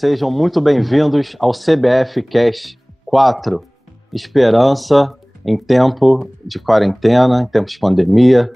sejam muito bem-vindos ao CBF Cast 4, Esperança em tempo de quarentena, em tempo de pandemia.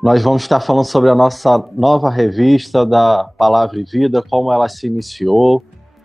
Nós vamos estar falando sobre a nossa nova revista da Palavra e Vida, como ela se iniciou,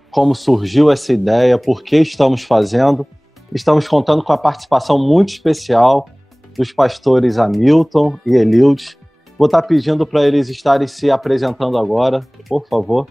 como surgiu essa ideia, por que estamos fazendo. Estamos contando com a participação muito especial dos pastores Hamilton e Eliud. Vou estar pedindo para eles estarem se apresentando agora, por favor.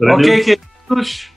Ok, queridos,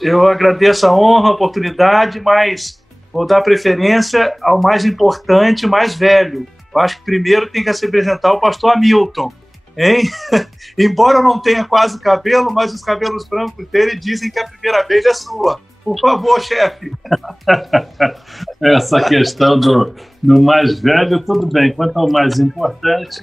eu agradeço a honra, a oportunidade, mas vou dar preferência ao mais importante, mais velho. Eu acho que primeiro tem que se apresentar o pastor Hamilton, hein? Embora eu não tenha quase cabelo, mas os cabelos brancos dele dizem que a primeira vez é sua. Por favor, chefe. Essa questão do, do mais velho, tudo bem. Quanto ao mais importante,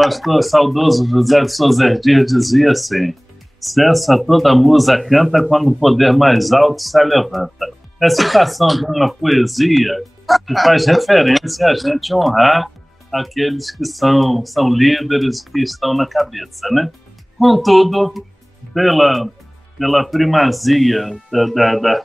pastor saudoso José de Souza Dias dizia assim: cessa toda musa canta quando o poder mais alto se levanta. É citação de uma poesia que faz referência a gente honrar aqueles que são, são líderes que estão na cabeça, né? Contudo, pela, pela primazia da, da, da,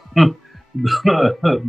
da,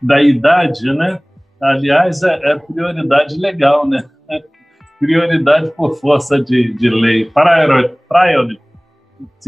da idade, né? Aliás, é, é prioridade legal, né? Prioridade por força de, de lei. Priority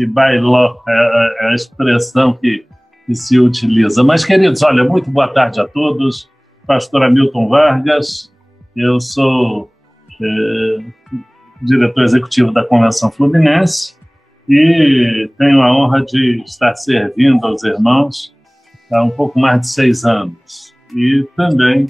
by law é, a expressão que, que se utiliza. Mas, queridos, olha, muito boa tarde a todos. Pastor Hamilton Vargas, eu sou é, diretor executivo da Convenção Fluminense e tenho a honra de estar servindo aos irmãos há um pouco mais de seis anos. E também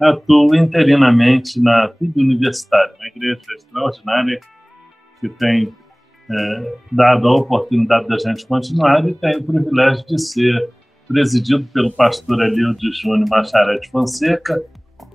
atuo interinamente na PIB Universitária, uma igreja extraordinária que tem é, dado a oportunidade da gente continuar e tem o privilégio de ser presidido pelo pastor Elilde Júnior Macharete Fonseca,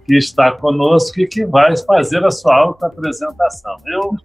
que está conosco e que vai fazer a sua auto-apresentação. Eu,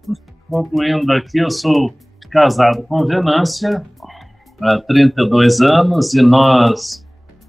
concluindo aqui, eu sou casado com Venância há 32 anos e nós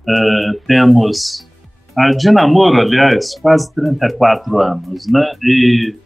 é, temos de namoro, aliás, quase 34 anos, né? E,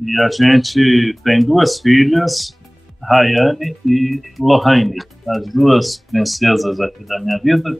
e a gente tem duas filhas, Rayane e Lohane, as duas princesas aqui da minha vida,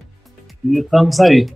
e estamos aí,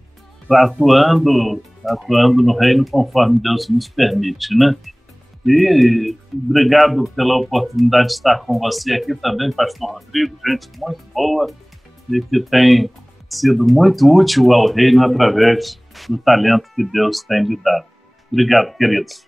atuando, atuando no reino conforme Deus nos permite, né? E obrigado pela oportunidade de estar com você aqui também, Pastor Rodrigo, gente muito boa e que tem sido muito útil ao reino através do talento que Deus tem lhe dado. Obrigado, queridos.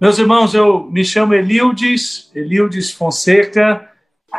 Meus irmãos, eu me chamo Elildes, Elildes Fonseca.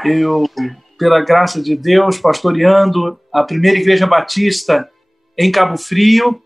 Eu, pela graça de Deus, pastoreando a primeira igreja batista em Cabo Frio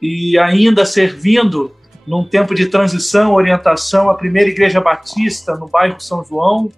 e ainda servindo num tempo de transição, orientação, a primeira igreja batista no bairro São João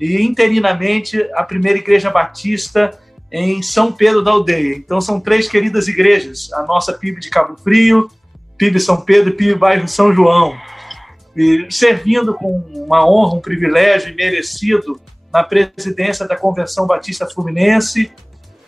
e interinamente a primeira igreja batista em São Pedro da Aldeia. Então são três queridas igrejas, a nossa PIB de Cabo Frio, PIB São Pedro e PIB Bairro São João. E servindo com uma honra, um privilégio merecido na presidência da Convenção Batista Fluminense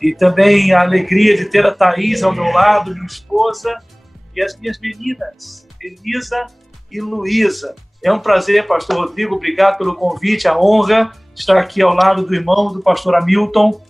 e também a alegria de ter a Thaís ao meu lado, minha esposa, e as minhas meninas, Elisa e Luísa. É um prazer, pastor Rodrigo, obrigado pelo convite, a honra estar aqui ao lado do irmão do pastor Hamilton,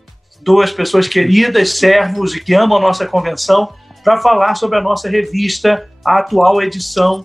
duas pessoas queridas, servos e que amam a nossa convenção, para falar sobre a nossa revista, a atual edição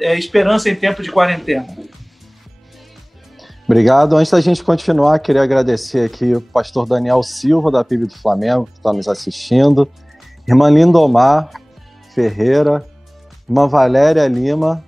é, Esperança em Tempo de Quarentena. Obrigado. Antes da gente continuar, queria agradecer aqui o pastor Daniel Silva, da PIB do Flamengo, que está nos assistindo, irmã Lindomar Ferreira, irmã Valéria Lima,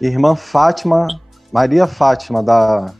irmã Fátima, Maria Fátima, da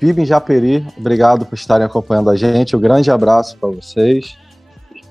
PIB em Japeri, obrigado por estarem acompanhando a gente. Um grande abraço para vocês.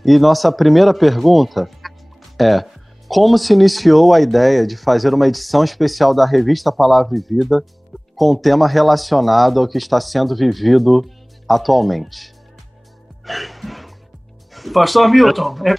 E nossa primeira pergunta é: como se iniciou a ideia de fazer uma edição especial da revista Palavra e Vida com um tema relacionado ao que está sendo vivido atualmente? Pastor Milton, é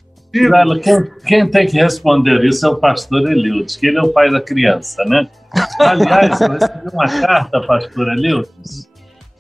quem, quem, tem que responder isso é o pastor Eliudes, que ele é o pai da criança, né? Aliás, eu recebi uma carta, pastor Eliudes,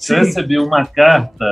Sim. recebi uma carta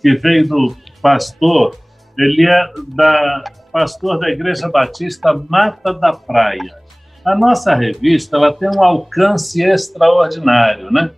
que veio do pastor, ele é da pastor da Igreja Batista Mata da Praia. A nossa revista ela tem um alcance extraordinário, né?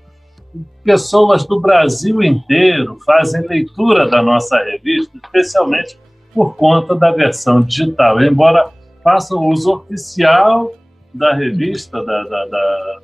Pessoas do Brasil inteiro fazem leitura da nossa revista, especialmente por conta da versão digital, embora façam uso oficial da revista da, da, da,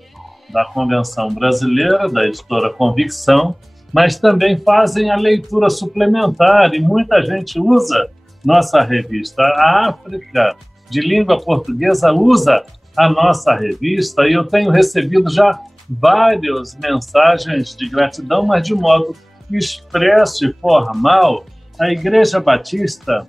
da Convenção Brasileira, da editora Convicção, mas também fazem a leitura suplementar e muita gente usa nossa revista. A África de língua portuguesa usa a nossa revista e eu tenho recebido já várias mensagens de gratidão, mas de modo expresso e formal. A Igreja Batista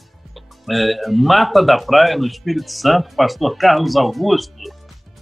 é, Mata da Praia, no Espírito Santo, pastor Carlos Augusto,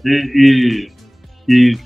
e, e, e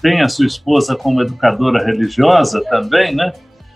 tem a sua esposa como educadora religiosa também, né?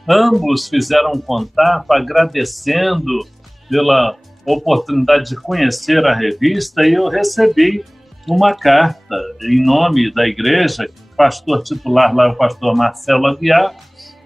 Ambos fizeram contato agradecendo pela oportunidade de conhecer a revista e eu recebi uma carta em nome da igreja, pastor titular lá, o pastor Marcelo Aguiar,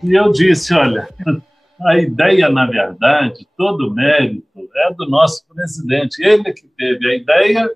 e eu disse, olha, a ideia, na verdade, todo o mérito é do nosso presidente. Ele que teve a ideia,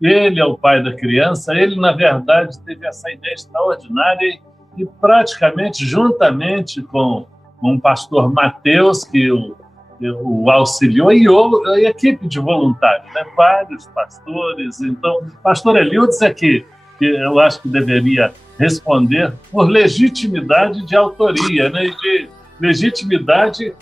ele é o pai da criança, ele, na verdade, teve essa ideia extraordinária e, praticamente, juntamente com, com o pastor Mateus, que o, o auxiliou, e a equipe de voluntários, né? vários pastores. Então, pastor Eliudes é que, que eu acho que deveria responder por legitimidade de autoria, né? de legitimidade,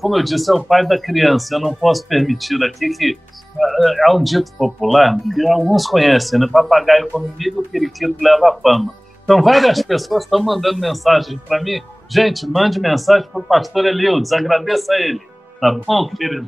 como eu disse, é o pai da criança. Eu não posso permitir aqui que há é um dito popular que alguns conhecem, né? Papagaio come milho, o periquito leva a fama. Então, várias pessoas estão mandando mensagem para mim. Gente, mande mensagem para o pastor Eliudes, agradeça a ele. Tá bom, querido?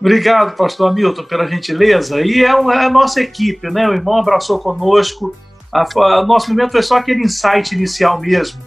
Obrigado, pastor Hamilton, pela gentileza. E é, é a nossa equipe, né? O irmão abraçou conosco. O nosso momento foi só aquele insight inicial mesmo.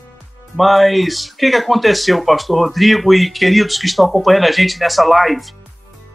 Mas o que, que aconteceu, pastor Rodrigo e queridos que estão acompanhando a gente nessa live?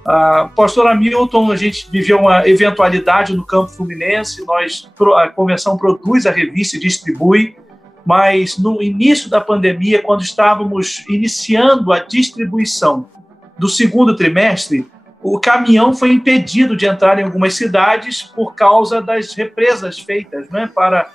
Uh, pastor Hamilton, a gente viveu uma eventualidade no campo fluminense, nós, a convenção produz a revista e distribui, mas no início da pandemia, quando estávamos iniciando a distribuição do segundo trimestre, o caminhão foi impedido de entrar em algumas cidades por causa das represas feitas né, para,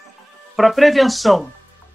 para prevenção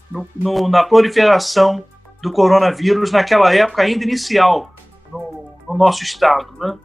no, no, na proliferação do coronavírus naquela época ainda inicial no, no nosso estado. Né?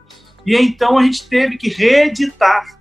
E então a gente teve que reeditar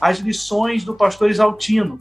as lições do pastor Exaltino.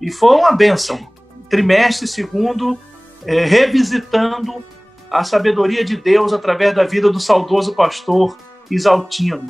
E foi uma benção. Trimestre segundo, é, revisitando a sabedoria de Deus através da vida do saudoso pastor Exaltino.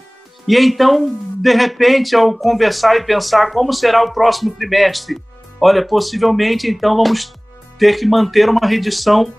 E então, de repente, ao conversar e pensar como será o próximo trimestre, olha, possivelmente então vamos ter que manter uma redição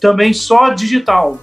também só digital.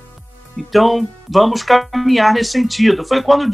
Então, vamos caminhar nesse sentido. Foi quando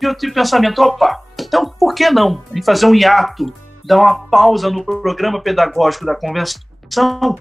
eu tive pensamento, opa, então por que não fazer um hiato, dar uma pausa no programa pedagógico da convenção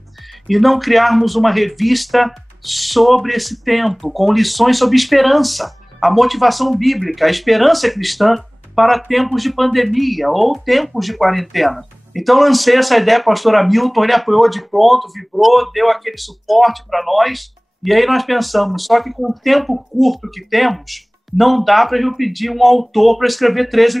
e não criarmos uma revista sobre esse tempo, com lições sobre esperança, a motivação bíblica, a esperança cristã para tempos de pandemia ou tempos de quarentena. Então, lancei essa ideia o pastor Hamilton, ele apoiou de pronto, vibrou, deu aquele suporte para nós. E aí nós pensamos, só que com o tempo curto que temos, não dá para eu pedir um autor para escrever 13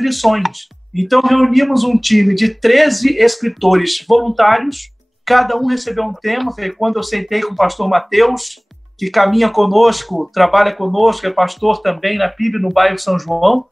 lições. Então, reunimos um time de 13 escritores voluntários, cada um recebeu um tema. Foi quando eu sentei com o pastor Mateus, que caminha conosco, trabalha conosco, é pastor também na PIB no bairro São João,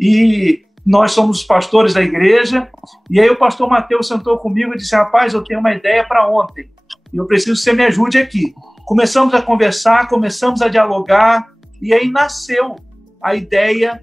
e nós somos os pastores da igreja. E aí o pastor Mateus sentou comigo e disse: Rapaz, eu tenho uma ideia para ontem. E eu preciso que você me ajude aqui. Começamos a conversar, começamos a dialogar, e aí nasceu a ideia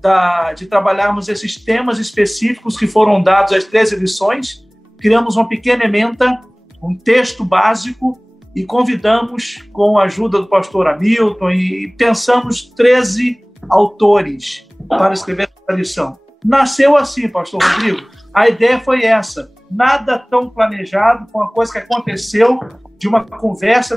da, de trabalharmos esses temas específicos que foram dados às três edições. Criamos uma pequena ementa, um texto básico, e convidamos, com a ajuda do pastor Hamilton, e pensamos 13 autores para escrever essa lição. Nasceu assim, pastor Rodrigo. A ideia foi essa. Nada tão planejado, foi uma coisa que aconteceu de uma conversa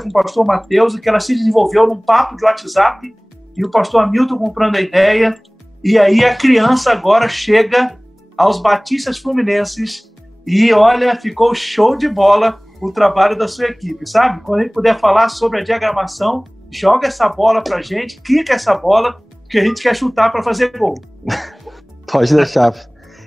com o pastor Mateus, e que ela se desenvolveu num papo de WhatsApp, e o pastor Hamilton comprando a ideia, e aí a criança agora chega aos Batistas Fluminenses, e olha, ficou show de bola o trabalho da sua equipe, sabe? Quando a gente puder falar sobre a diagramação, joga essa bola para gente, quica essa bola, que a gente quer chutar para fazer gol. Pode deixar.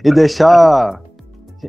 e deixar.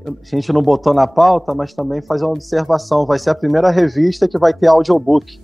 A gente não botou na pauta, mas também fazer uma observação. Vai ser a primeira revista que vai ter audiobook,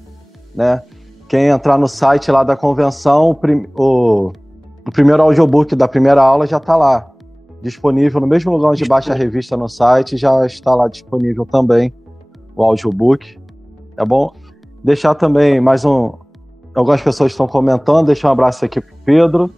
né? Quem entrar no site lá da convenção, o, prim... o... o primeiro audiobook da primeira aula já está lá, disponível no mesmo lugar onde baixa a revista no site, já está lá disponível também o audiobook. Tá bom? Deixar também mais um. Algumas pessoas estão comentando, deixar um abraço aqui para Pedro,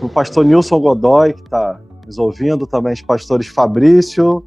o pastor Nilson Godoy, que está nos ouvindo, também os pastores Fabrício,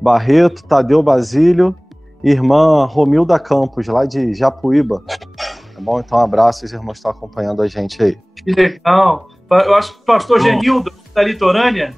Barreto, Tadeu Basílio, irmã Romilda Campos, lá de Japuíba. Tá bom? Então, um abraço, os irmãos estão acompanhando a gente aí. Que legal. Eu acho que o pastor Genildo, da litorânea,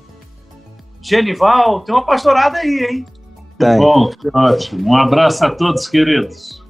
Genival, tem uma pastorada aí, hein? Tem. Bom, ótimo. Um abraço a todos, queridos.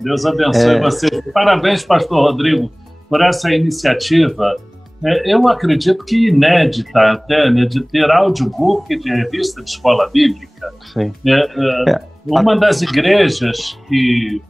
Deus abençoe é... vocês. Parabéns, pastor Rodrigo, por essa iniciativa é, eu acredito que inédita até, né, de ter audiobook de revista de escola bíblica. Sim. É, é, é. uma das igrejas que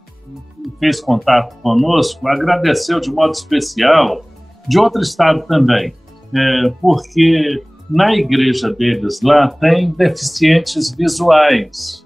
fez contato conosco agradeceu de modo especial, de outro estado também, é, porque na igreja deles lá tem deficientes visuais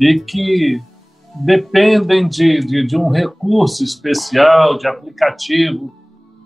e que dependem de, de, de um recurso especial, de aplicativo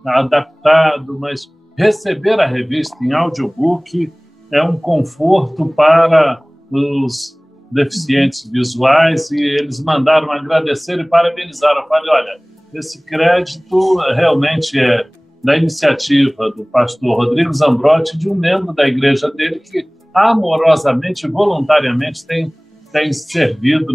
adaptado, mas receber a revista em audiobook é um conforto para os deficientes visuais e eles mandaram agradecer e parabenizar. Eu falei, olha, esse crédito realmente é da iniciativa do pastor Rodrigo Zambrotti, de um membro da igreja dele que amorosamente, voluntariamente tem, tem servido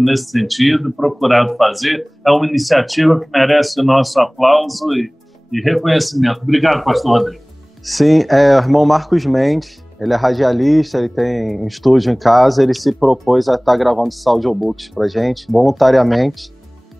nesse sentido, procurado fazer. É uma iniciativa que merece o nosso aplauso e e reconhecimento. Obrigado, pastor Rodrigo. Sim, é o irmão Marcos Mendes, ele é radialista, ele tem um estúdio em casa, ele se propôs a estar gravando esses audiobooks para gente, voluntariamente.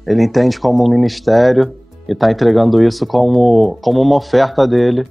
Ele entende como um ministério e está entregando isso como, como uma oferta dele,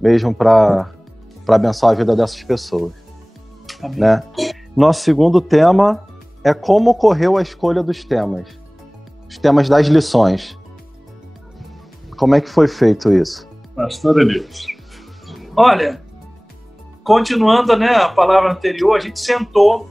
mesmo para abençoar a vida dessas pessoas. Né? Nosso segundo tema é como ocorreu a escolha dos temas, os temas das lições. Como é que foi feito isso? Pastor Elias. Olha, continuando né, a palavra anterior, a gente sentou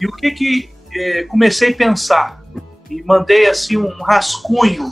e o que que eh, comecei a pensar e mandei assim um rascunho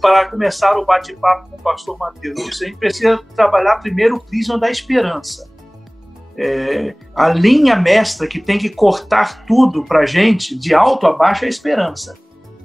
para começar o bate-papo com o pastor Mateus. Disse, a gente precisa trabalhar primeiro o prisma da esperança. É, a linha mestra que tem que cortar tudo para a gente, de alto a baixo, é a esperança.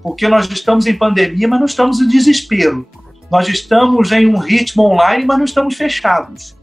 Porque nós estamos em pandemia, mas não estamos em desespero. Nós estamos em um ritmo online, mas não estamos fechados.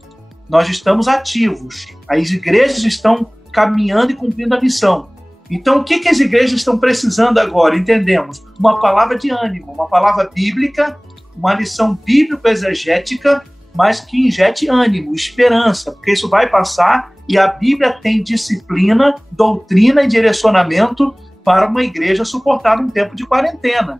Nós estamos ativos. As igrejas estão caminhando e cumprindo a missão. Então, o que, que as igrejas estão precisando agora? Entendemos. Uma palavra de ânimo, uma palavra bíblica, uma lição bíblico-exegética, mas que injete ânimo, esperança, porque isso vai passar e a Bíblia tem disciplina, doutrina e direcionamento para uma igreja suportar um tempo de quarentena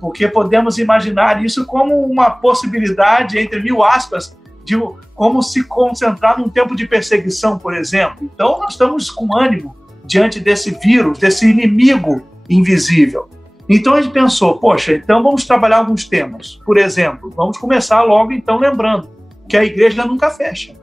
porque podemos imaginar isso como uma possibilidade, entre mil aspas, de como se concentrar num tempo de perseguição, por exemplo. Então, nós estamos com ânimo diante desse vírus, desse inimigo invisível. Então, a gente pensou, poxa, então vamos trabalhar alguns temas. Por exemplo, vamos começar logo, então, lembrando que a igreja nunca fecha.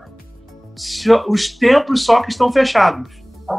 Os templos só que estão fechados.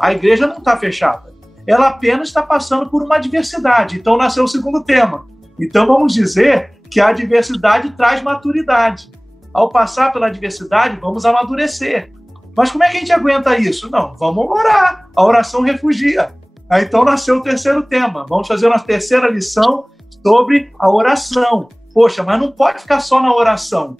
A igreja não está fechada. Ela apenas está passando por uma adversidade. Então, nasceu o segundo tema então, vamos dizer que a adversidade traz maturidade. Ao passar pela adversidade, vamos amadurecer. Mas como é que a gente aguenta isso? Não, vamos orar. A oração refugia. Aí, então nasceu o terceiro tema. Vamos fazer uma terceira lição sobre a oração. Poxa, mas não pode ficar só na oração.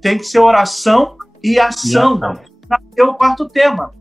Tem que ser oração e ação. Nasceu o quarto tema.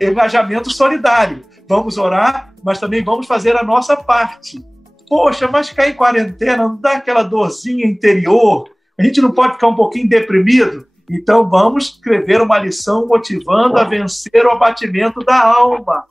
Engajamento solidário. Vamos orar, mas também vamos fazer a nossa parte. Poxa, mas ficar em quarentena não dá aquela dorzinha interior? A gente não pode ficar um pouquinho deprimido? Então vamos escrever uma lição motivando a vencer o abatimento da alma.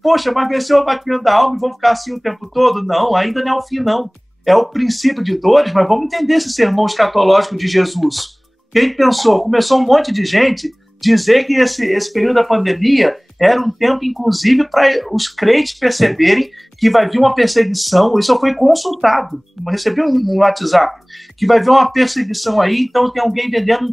Poxa, mas vencer o abatimento da alma e vou ficar assim o tempo todo? Não, ainda não é o fim, não. É o princípio de dores, mas vamos entender esse sermão escatológico de Jesus. Quem pensou? Começou um monte de gente dizer que esse, esse período da pandemia era um tempo, inclusive, para os crentes perceberem que vai vir uma perseguição. Isso foi consultado, recebi um, WhatsApp, que vai vir uma perseguição aí, então tem alguém vendendo um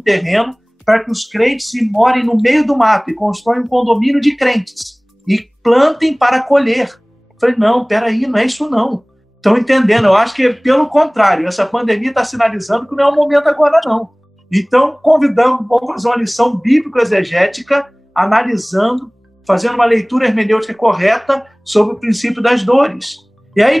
terreno para que os crentes se morem no meio do mato e constroem um condomínio de crentes e plantem para colher. Falei, não, peraí, não é isso não. Estão entendendo? Eu acho que, pelo contrário, essa pandemia está sinalizando que não é o momento agora, não. Então, convidamos, vamos fazer uma lição bíblico-exegética, analisando, fazendo uma leitura hermenêutica correta sobre o princípio das dores. E aí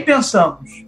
pensamos,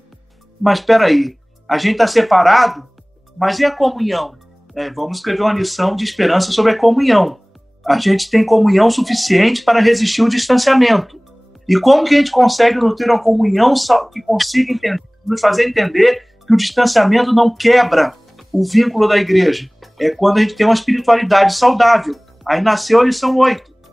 mas espera aí, a gente está separado, mas e a comunhão? É, vamos escrever uma lição de esperança sobre a comunhão. A gente tem comunhão suficiente para resistir o distanciamento. E como que a gente consegue nutrir uma comunhão que consiga entender, nos fazer entender que o distanciamento não quebra o vínculo da igreja? É quando a gente tem uma espiritualidade saudável. Aí nasceu a lição 8.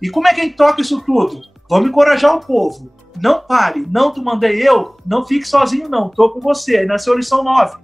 E como é que a gente toca isso tudo? Vamos encorajar o povo. Não pare, não tu mandei eu, não fique sozinho não, estou com você. Aí nasceu a lição 9.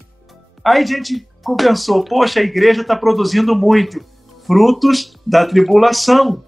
Aí a gente pensou, poxa, a igreja está produzindo muito, frutos da tribulação.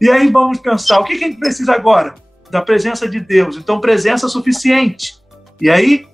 E aí vamos pensar, o que, que a gente precisa agora? Da presença de Deus. Então, presença suficiente. E aí,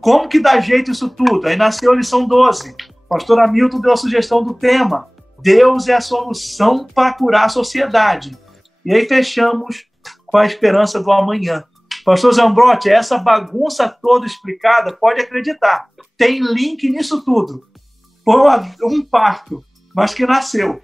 como que dá jeito isso tudo? Aí nasceu a lição 12. O pastor Hamilton deu a sugestão do tema. Deus é a solução para curar a sociedade. E aí fechamos com a esperança do amanhã. Pastor Zambrotti, essa bagunça toda explicada, pode acreditar, tem link nisso tudo. Foi um parto, mas que nasceu.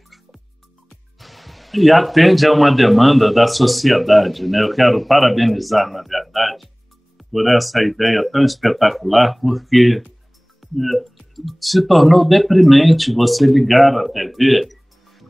E atende a uma demanda da sociedade. Né? Eu quero parabenizar, na verdade, por essa ideia tão espetacular, porque é, se tornou deprimente você ligar a TV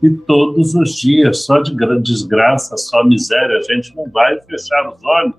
e todos os dias, só de desgraça, só miséria, a gente não vai fechar os olhos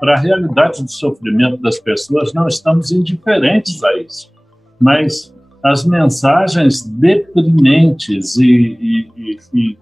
para a realidade do sofrimento das pessoas, não estamos indiferentes a isso. Mas as mensagens deprimentes e, e, e,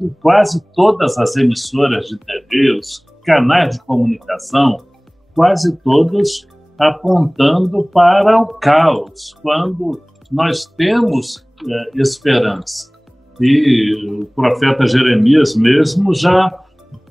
e quase todas as emissoras de TV, os canais de comunicação, quase todos apontando para o caos, quando nós temos é, esperança. E o profeta Jeremias mesmo já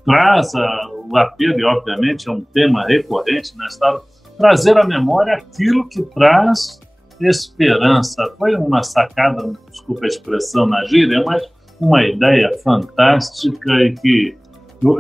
traz a, o apelo, e obviamente é um tema recorrente história, trazer à memória aquilo que traz esperança. Foi uma sacada, desculpa a expressão na gíria, mas uma ideia fantástica e que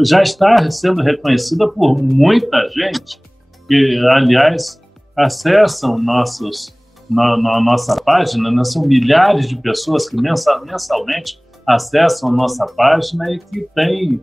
já está sendo reconhecida por muita gente que, aliás, acessam nossos, na, na nossa página, né? são milhares de pessoas que mensal, mensalmente acessam a nossa página e que têm,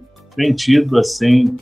tido, assim,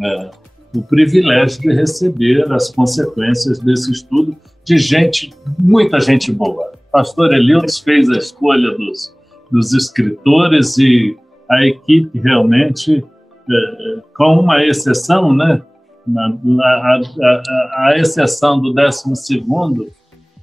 é, o privilégio de receber as consequências desse estudo de gente, muita gente boa. Pastor Elias fez a escolha dos, dos escritores e a equipe realmente, é, com uma exceção, né, na, a, a, a, exceção do 12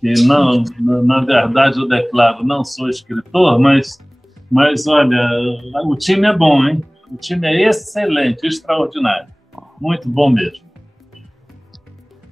que não, na verdade eu declaro, não sou escritor, mas, mas olha, o time é bom, hein? O time é excelente, extraordinário. Muito bom mesmo.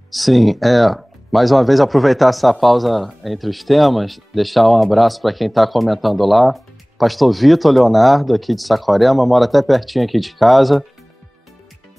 Sim, é. Mais uma vez, aproveitar essa pausa entre os temas, deixar um abraço para quem está comentando lá. Pastor Vitor Leonardo, aqui de Saquarema, mora até pertinho aqui de casa.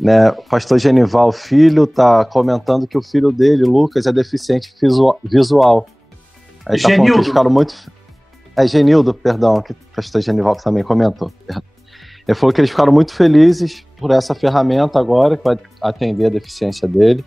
Né? O pastor Genival Filho está comentando que o filho dele, Lucas, é deficiente visual. Aí tá Genildo. que ficaram muito. É Genildo, perdão, que o pastor Genival também comentou. Ele falou que eles ficaram muito felizes por essa ferramenta agora, que vai atender a deficiência dele.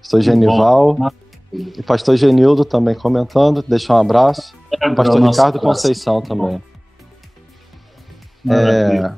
Pastor Genival. E pastor Genildo também comentando, deixa um abraço. É, pastor Ricardo Conceição também. É,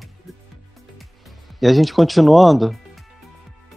e a gente continuando,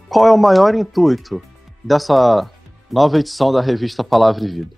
qual é o maior intuito dessa nova edição da revista Palavra e Vida?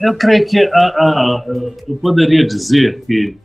Eu creio que a, a, eu poderia dizer que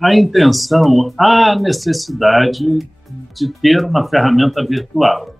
a intenção, a necessidade de ter uma ferramenta virtual.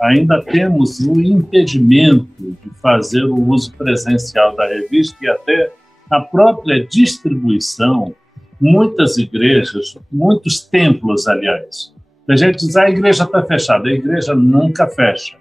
Ainda temos o impedimento de fazer o uso presencial da revista e até a própria distribuição muitas igrejas, muitos templos, aliás. A gente diz, ah, a igreja está fechada. A igreja nunca fecha.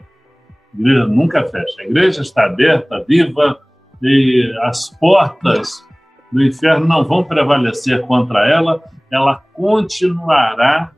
A igreja nunca fecha. A igreja está aberta, viva, e as portas do inferno não vão prevalecer contra ela. Ela continuará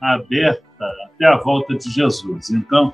aberta até a volta de Jesus. Então,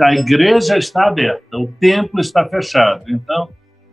a igreja está aberta, o templo está fechado. Então,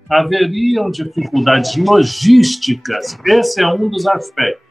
haveriam dificuldades logísticas, esse é um dos aspectos,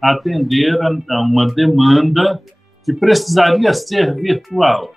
atender a uma demanda que precisaria ser virtual.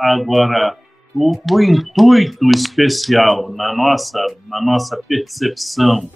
Agora, o, o intuito especial na nossa, na nossa percepção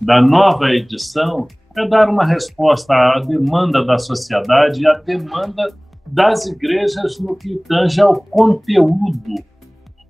da nova edição é dar uma resposta à demanda da sociedade e à demanda das igrejas no que tange ao conteúdo,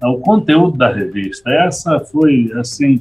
ao conteúdo da revista. Essa foi, assim,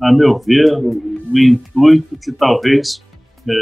a meu ver, o, o intuito que talvez é,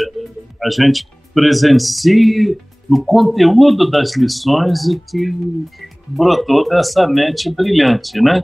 a gente presencie no conteúdo das lições e que brotou dessa mente brilhante, né?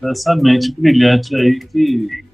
Dessa mente brilhante aí que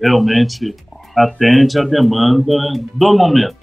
realmente atende à demanda do momento.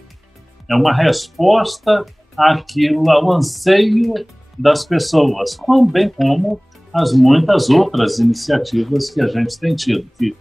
É uma resposta àquilo, ao anseio das pessoas, bem como as muitas outras iniciativas que a gente tem tido, que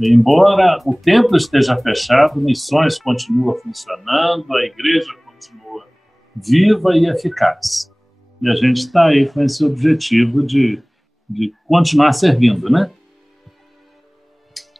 embora o templo esteja fechado, missões continuam funcionando, a igreja continua viva e eficaz. E a gente está aí com esse objetivo de, de continuar servindo, né?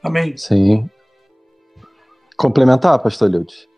Amém. Sim. Complementar, pastor Lildes?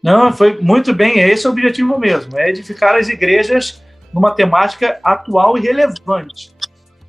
Não, foi muito bem, é esse o objetivo mesmo, é edificar as igrejas numa temática atual e relevante.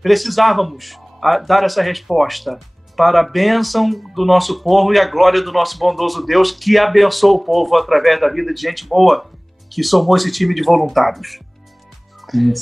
Precisávamos dar essa resposta para a bênção do nosso povo e a glória do nosso bondoso Deus, que abençoou o povo através da vida de gente boa, que somou esse time de voluntários.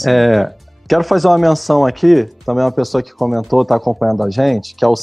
É, quero fazer uma menção aqui, também uma pessoa que comentou, está acompanhando a gente, que é o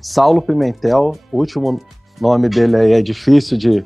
Saulo Pimentel, o último nome dele aí é difícil de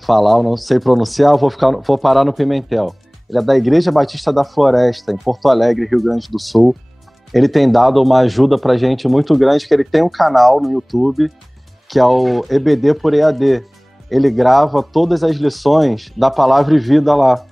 falar, eu não sei pronunciar, vou, ficar, vou parar no Pimentel. Ele é da Igreja Batista da Floresta, em Porto Alegre, Rio Grande do Sul. Ele tem dado uma ajuda pra gente muito grande, que ele tem um canal no YouTube, que é o EBD por EAD. Ele grava todas as lições da Palavra e Vida lá.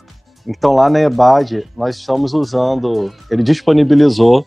Então, lá na EBAD, nós estamos usando, ele disponibilizou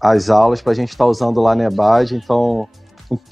as aulas para a gente estar tá usando lá na EBAD. Então,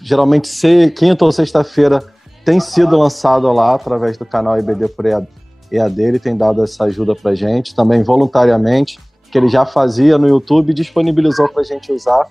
geralmente, quinta ou sexta-feira tem sido lançado lá através do canal IBD por EAD. Ele tem dado essa ajuda para gente, também voluntariamente, que ele já fazia no YouTube e disponibilizou para a gente usar.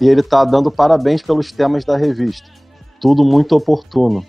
E ele está dando parabéns pelos temas da revista. Tudo muito oportuno.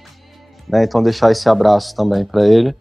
Né? Então, deixar esse abraço também para ele.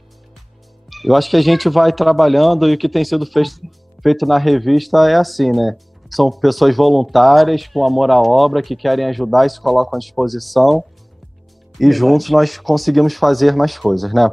Eu acho que a gente vai trabalhando e o que tem sido feito, feito na revista é assim, né? São pessoas voluntárias, com amor à obra, que querem ajudar e se colocam à disposição. E Verdade. juntos nós conseguimos fazer mais coisas, né?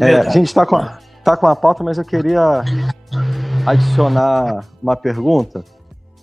É, a gente está com, tá com a pauta, mas eu queria adicionar uma pergunta,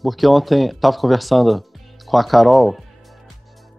porque ontem estava conversando com a Carol,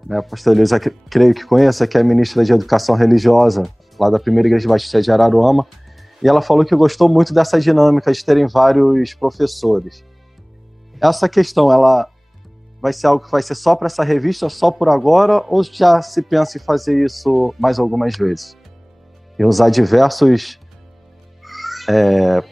né, a pastora Elisa, creio que conheça, que é ministra de Educação Religiosa lá da primeira igreja batista de Araruama, e ela falou que gostou muito dessa dinâmica de terem vários professores. Essa questão, ela vai ser algo que vai ser só para essa revista, só por agora, ou já se pensa em fazer isso mais algumas vezes? E usar diversos é,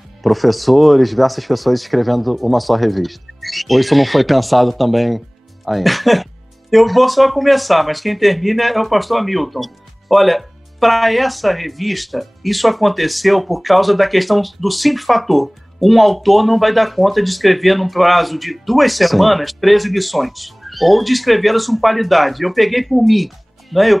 professores, diversas pessoas escrevendo uma só revista? Ou isso não foi pensado também ainda? Eu vou só começar, mas quem termina é o pastor Hamilton. Olha, para essa revista, isso aconteceu por causa da questão do simples fator. Um autor não vai dar conta de escrever num prazo de duas semanas Sim. 13 lições, ou de escrevê-las com qualidade. Eu peguei por mim, né? eu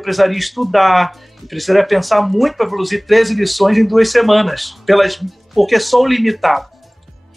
precisaria estudar, eu precisaria pensar muito para produzir 13 lições em duas semanas, pelas, porque sou limitado.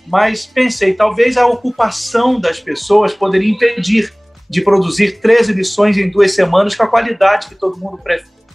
Mas pensei, talvez a ocupação das pessoas poderia impedir de produzir 13 lições em duas semanas com a qualidade que todo mundo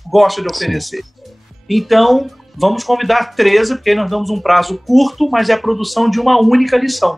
gosta de oferecer. Sim. Então, vamos convidar 13, porque aí nós damos um prazo curto, mas é a produção de uma única lição.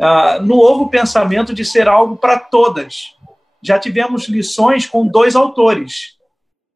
Ah, no houve o pensamento de ser algo para todas. Já tivemos lições com dois autores,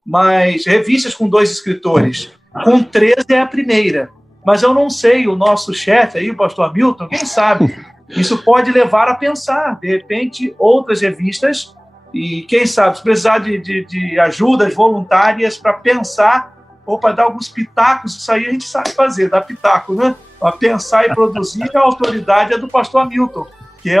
mas revistas com dois escritores. Com 13 é a primeira. Mas eu não sei, o nosso chefe aí, o pastor Hamilton, quem sabe? Isso pode levar a pensar, de repente, outras revistas e quem sabe, se precisar de, de, de ajudas voluntárias para pensar ou para dar alguns pitacos, isso aí a gente sabe fazer, dar pitaco, né? Para pensar e produzir, a autoridade é do pastor Hamilton, que é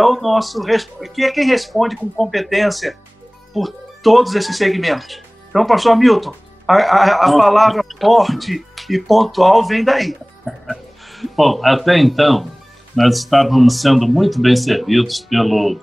o nosso, que é quem responde com competência por todos esses segmentos. Então, pastor Hamilton, a, a, a palavra forte e pontual vem daí. Bom, até então, nós estávamos sendo muito bem servidos pelo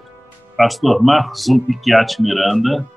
pastor Marcos Umpiquiati Miranda,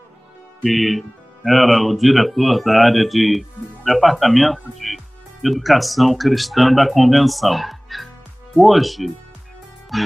que era o diretor da área de do departamento de educação cristã da convenção. Hoje,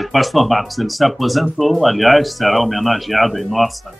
o pastor Marcos ele se aposentou, aliás, será homenageado em nossa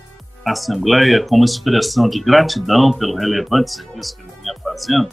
assembleia como expressão de gratidão pelo relevante serviço que ele vinha fazendo.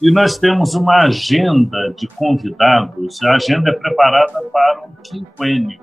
E nós temos uma agenda de convidados. A agenda é preparada para um quinquênio.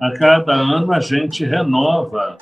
A cada ano a gente renova,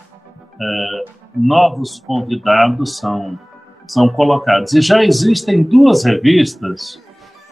é, novos convidados são, são colocados. E já existem duas revistas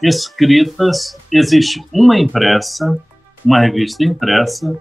escritas, existe uma impressa, uma revista impressa,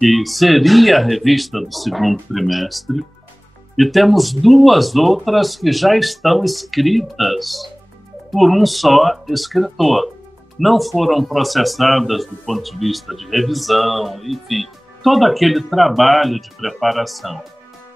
que seria a revista do segundo trimestre, e temos duas outras que já estão escritas por um só escritor. Não foram processadas do ponto de vista de revisão, enfim, todo aquele trabalho de preparação.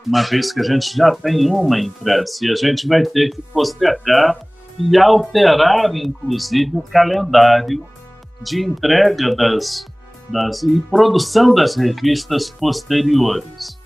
Uma vez que a gente já tem uma impressa e a gente vai ter que postergar e alterar, inclusive, o calendário de entrega das, das e produção das revistas posteriores.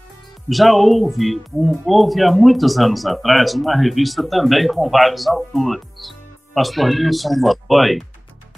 Já houve, um, houve há muitos anos atrás uma revista também com vários autores. Pastor Nilson Godoy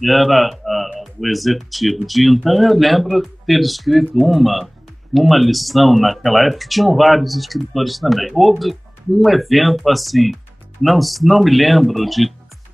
era uh, o executivo de então. Eu lembro ter escrito uma uma lição naquela época. Tinham vários escritores também. Houve um evento assim, não não me lembro de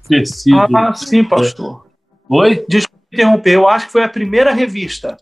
ter sido. Ah, sim, pastor. Oi? Desculpe interromper. Eu acho que foi a primeira revista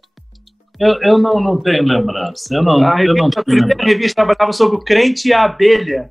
eu, eu não, não tenho lembrança. Eu não, a, revista, eu não a primeira lembrança. revista trabalhava sobre o crente e a abelha.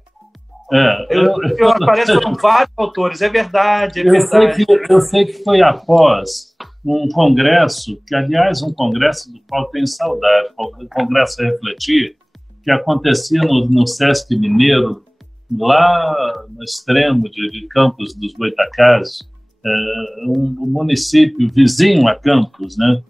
É, eu, eu, eu aparece com vários autores, é verdade, é eu verdade. Sei que, eu sei que foi após um congresso, que aliás um congresso do qual tenho saudade, o Congresso Refletir, que acontecia no, no Sesc Mineiro, lá no extremo de, de Campos dos Goitacazes, é, um, um município vizinho a Campos, né?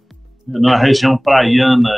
na região praiana.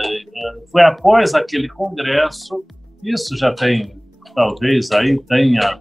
Foi após aquele congresso, isso já tem, talvez aí tenha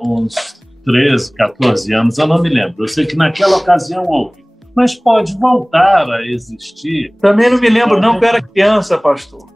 uns 13, 14 anos, eu não me lembro. Eu sei que naquela ocasião houve. Mas pode voltar a existir. Também não me lembro, não, porque era criança, pastor.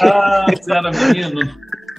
Ah, você era menino.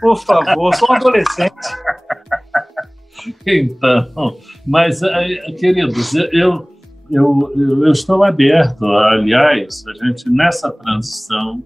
Por favor, sou um adolescente. Então, mas, eh, queridos, eu, eu, eu, eu, estou aberto, aliás, a gente nessa transição,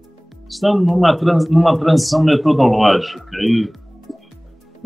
estamos numa, trans, numa transição metodológica e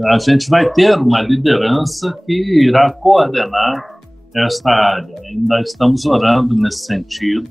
a gente vai ter uma liderança que irá coordenar esta área. Ainda estamos orando nesse sentido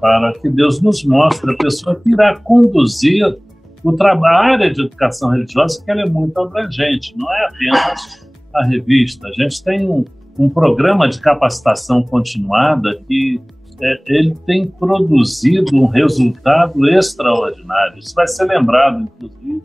para que Deus nos mostre a pessoa que irá conduzir o trabalho, a área de educação religiosa, que ela é muito abrangente, não é apenas a revista. A gente tem um, um programa de capacitação continuada que é, ele tem produzido um resultado extraordinário. Isso vai ser lembrado, inclusive,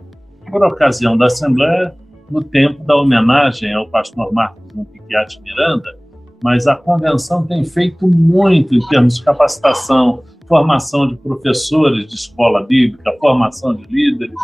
por ocasião da Assembleia, no tempo da homenagem ao pastor Marcos Piquiati Miranda, mas a convenção tem feito muito em termos de capacitação, formação de professores de escola bíblica, formação de líderes,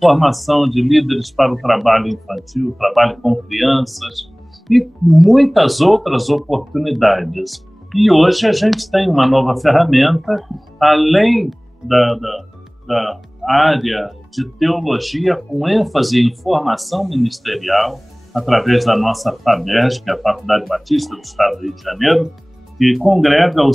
formação de líderes para o trabalho infantil, trabalho com crianças, e muitas outras oportunidades. E hoje a gente tem uma nova ferramenta, além da, da, da área de teologia, com ênfase em formação ministerial, através da nossa FABERG, que é a Faculdade Batista do Estado do Rio de Janeiro, que congrega o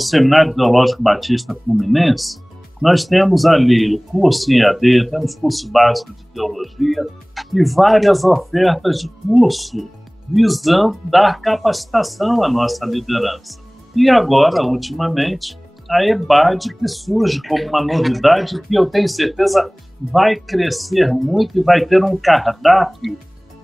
Seminário Teológico Batista Fluminense. Nós temos ali o curso em EAD, temos curso básico de teologia e várias ofertas de curso visando dar capacitação à nossa liderança. E agora, ultimamente, a EBAD, que surge como uma novidade que eu tenho certeza vai crescer muito e vai ter um cardápio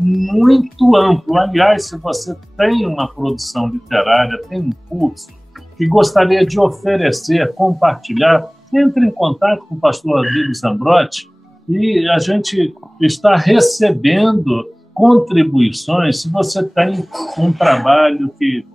muito amplo. Aliás, se você tem uma produção literária, tem um curso que gostaria de oferecer, compartilhar, entre em contato com o pastor Rodrigo Zambrotti e a gente está recebendo contribuições, se você tem um trabalho que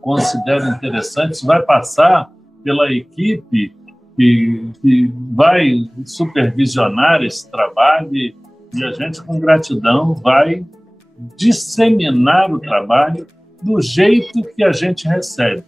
considera interessante, vai passar pela equipe que, que vai supervisionar esse trabalho e, a gente, com gratidão, vai disseminar o trabalho do jeito que a gente recebe.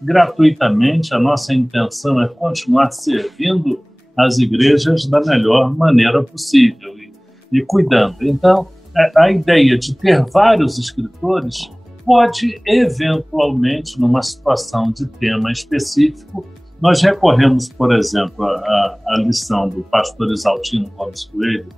gratuitamente. A nossa intenção é continuar servindo as igrejas da melhor maneira possível e, e cuidando. Então, é, a ideia de ter vários escritores pode, eventualmente, numa situação de tema específico, nós recorremos, por exemplo, à lição do pastor Exaltino Gomes Coelho,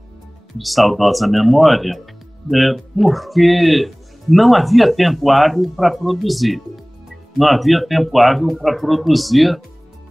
de saudosa memória, é, porque não havia tempo hábil para produzir. Não havia tempo hábil para produzir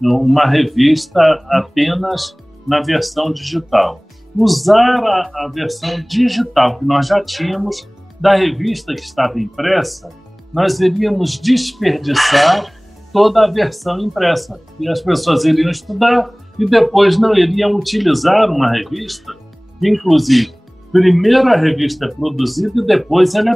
uma revista apenas na versão digital. Usar a, a versão digital que nós já tínhamos da revista que estava impressa, nós iríamos desperdiçar toda a versão impressa. E as pessoas iriam estudar e depois não iriam utilizar uma revista, inclusive, primeiro a revista é produzida e depois ela é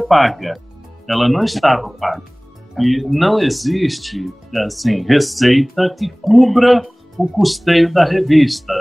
paga. Ela não estava paga. E não existe assim receita que cubra o custeio da revista.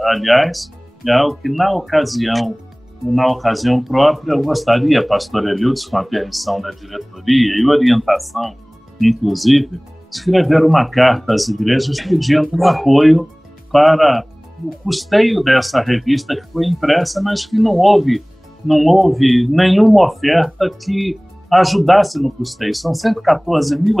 Aliás, é algo que na ocasião na ocasião própria, eu gostaria, pastor Eliudes, com a permissão da diretoria e orientação, inclusive, escrever uma carta às igrejas pedindo um apoio para o custeio dessa revista que foi impressa, mas que não houve, não houve nenhuma oferta que ajudasse no custeio. São 114 mil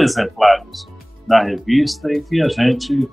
exemplares da revista e que a gente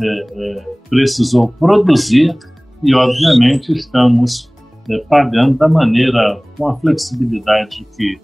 é, é, precisou produzir e, obviamente, estamos é, pagando da maneira, com a flexibilidade que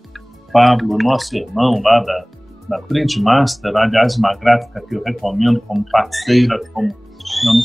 Pablo, nosso irmão lá da, da Print Master, aliás, uma gráfica que eu recomendo como parceira, como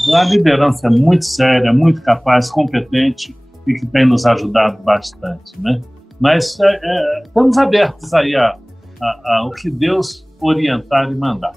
uma liderança muito séria, muito capaz, competente e que tem nos ajudado bastante, né? Mas é, é, estamos abertos aí a, a, ao que Deus orientar e mandar.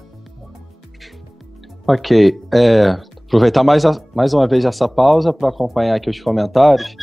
Ok. É, aproveitar mais, mais uma vez essa pausa para acompanhar aqui os comentários.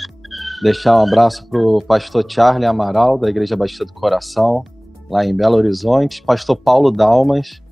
Deixar um abraço para o pastor Charlie Amaral, da Igreja Batista do Coração, lá em Belo Horizonte. Pastor Paulo Dalmas.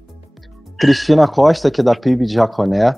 Cristina Costa, aqui da PIB de Jaconé.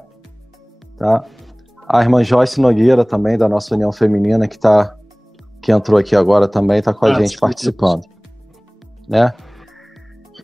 Tá? A irmã Joyce Nogueira, também, da nossa União Feminina, que está que entrou aqui agora também, está com a ah, gente participando. Né?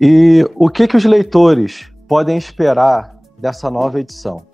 E o que, que os leitores podem esperar dessa nova edição?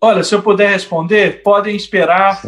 Olha, se eu puder responder, podem esperar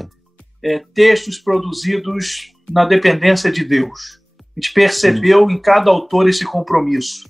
é, textos produzidos na dependência de Deus. A gente percebeu Sim. em cada autor esse compromisso.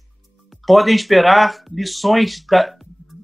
Podem esperar lições da,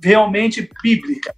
realmente bíblicas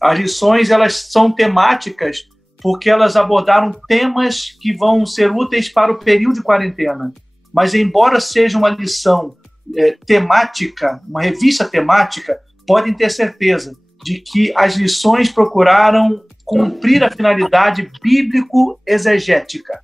as lições elas são temáticas porque elas abordaram temas que vão ser úteis para o período de quarentena. Mas embora seja uma lição é, temática, uma revista temática, podem ter certeza de que as lições procuraram cumprir a finalidade bíblico-exegética.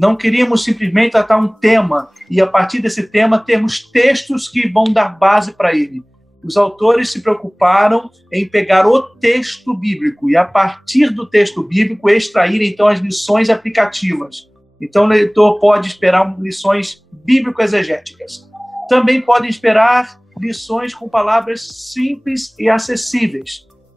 Não queríamos simplesmente tratar um tema e, a partir desse tema, termos textos que vão dar base para ele os autores se preocuparam em pegar o texto bíblico e, a partir do texto bíblico, extrair então as lições aplicativas. Então, o leitor pode esperar lições bíblico-exegéticas. Também pode esperar lições com palavras simples e acessíveis.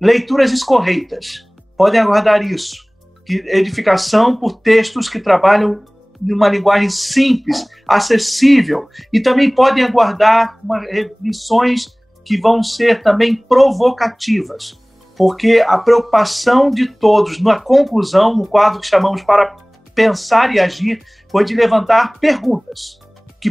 Leituras escorreitas. Podem aguardar isso. Edificação por textos que trabalham numa linguagem simples, acessível. E também podem aguardar uma, lições que vão ser também provocativas, porque a preocupação de todos na conclusão, no quadro que chamamos para pensar e agir, foi de levantar perguntas que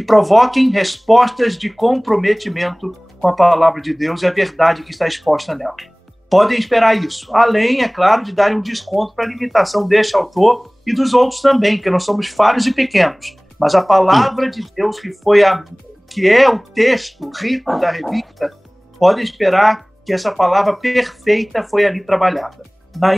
provoquem respostas de comprometimento com a palavra de Deus e a verdade que está exposta nela. Podem esperar isso, além, é claro, de darem um desconto para a limitação deste autor e dos outros também, que nós somos falhos e pequenos. Mas a palavra de Deus, que foi a que é o texto rico da revista, pode esperar que essa palavra perfeita foi ali trabalhada. Na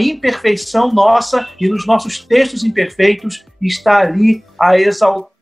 imperfeição nossa e nos nossos textos imperfeitos está ali a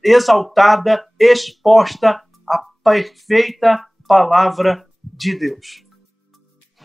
exaltada, exposta, a perfeita palavra de Deus.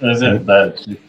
É verdade.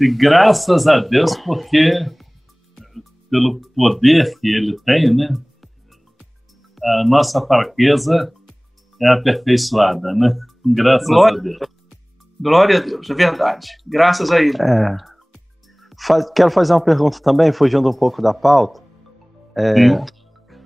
E graças a Deus, porque pelo poder que ele tem, né? A nossa fraqueza é aperfeiçoada, né? Graças Glória. a Deus. Glória a Deus, é verdade. Graças a Ele. É. Faz, quero fazer uma pergunta também, fugindo um pouco da pauta. É,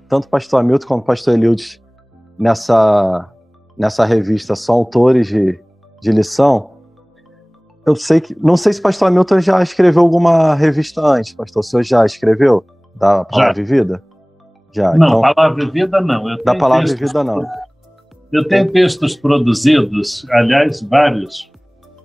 tanto o pastor Hamilton quanto o pastor Eliudes nessa, nessa revista são autores de, de lição, eu sei que. Não sei se o pastor Hamilton já escreveu alguma revista antes, pastor. O senhor já escreveu? Da Palavra já. Vida? Já. Não, então, Palavra Vida não. da Palavra textos, Vida não. Eu tenho textos produzidos, aliás, vários.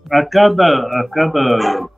A cada, a cada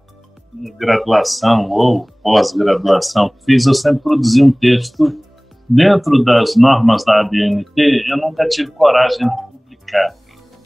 graduação ou pós-graduação que fiz, eu sempre produzi um texto dentro das normas da ABNT. Eu nunca tive coragem de publicar.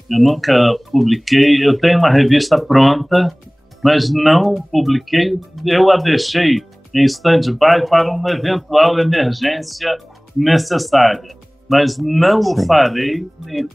Eu nunca publiquei. Eu tenho uma revista pronta, mas não publiquei. Eu a deixei em stand-by para uma eventual emergência necessária, mas não Sim. o farei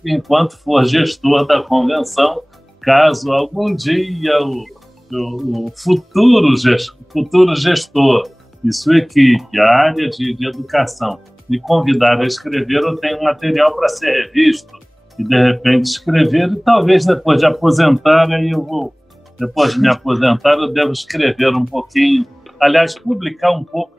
enquanto for gestor da convenção, caso algum dia o, o, o futuro, gestor, futuro gestor e sua equipe, a área de, de educação, me convidar a escrever, eu tenho material para ser revisto e de repente escrever e talvez depois de aposentar aí eu vou depois de me aposentar eu devo escrever um pouquinho. Aliás publicar um pouco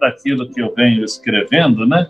daquilo que eu venho escrevendo né?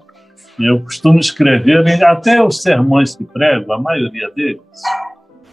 Eu costumo escrever até os sermões que prego a maioria deles.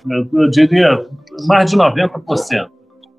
Eu, eu diria mais de 90%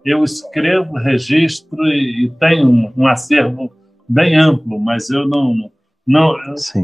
eu escrevo registro e, e tenho um, um acervo bem amplo mas eu não não,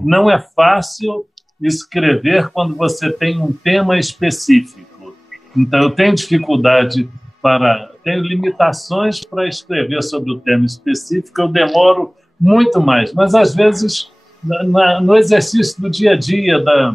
não é fácil escrever quando você tem um tema específico. Então, eu tenho dificuldade para. Tenho limitações para escrever sobre o tema específico, eu demoro muito mais, mas às vezes, na, no exercício do dia a dia da,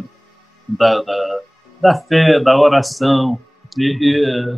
da, da, da fé, da oração, e, e,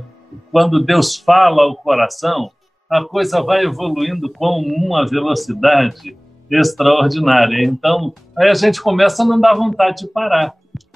quando Deus fala ao coração, a coisa vai evoluindo com uma velocidade extraordinária. Então, aí a gente começa a não dar vontade de parar.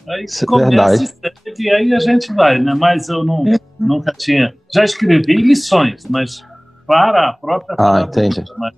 Aí Isso é começa é e aí a gente vai, né? Mas eu não, nunca tinha. Já escrevi lições, mas para a própria. Ah, entendi. Mas,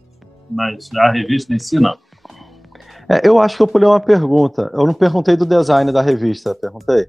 mas, a revista em si, não. É, eu acho que eu pulei uma pergunta. Eu não perguntei do design da revista, perguntei?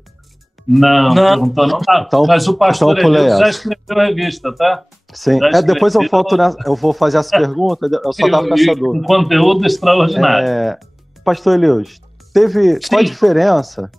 Não, não, perguntou não. Ah, então, mas o pastor então já escreveu a revista, tá? Sim, é, depois eu volto nessa, eu vou fazer essa pergunta, eu só dava essa dúvida. Um conteúdo extraordinário. É, Pastor Elius, teve Sim. qual a diferença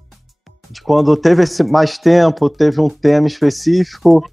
de quando teve esse mais tempo, teve um tema específico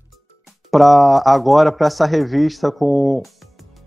para agora para essa revista com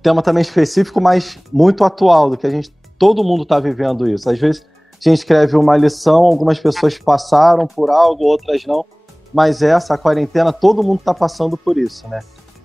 tema também específico, mas muito atual do que a gente todo mundo está vivendo isso. Às vezes a gente escreve uma lição, algumas pessoas passaram por algo, outras não, mas essa a quarentena todo mundo está passando por isso, né?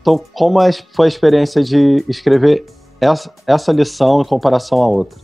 Então, como é, foi a experiência de escrever essa, essa lição em comparação à outra?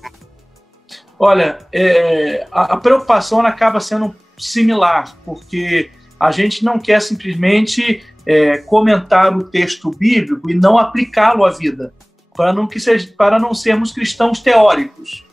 Olha, é, a, a, preocupação acaba sendo similar, porque a gente não quer simplesmente é, comentar o texto bíblico e não aplicá-lo à vida, para não, que seja, para não sermos cristãos teóricos.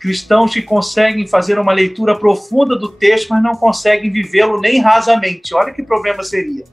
Cristãos que conseguem fazer uma leitura profunda do texto, mas não conseguem vivê-lo nem rasamente. Olha que problema seria.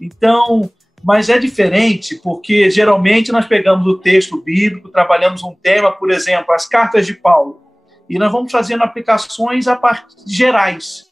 Então, mas é diferente porque geralmente nós pegamos o texto bíblico, trabalhamos um tema, por exemplo, as cartas de Paulo, e nós vamos fazendo aplicações a parte gerais,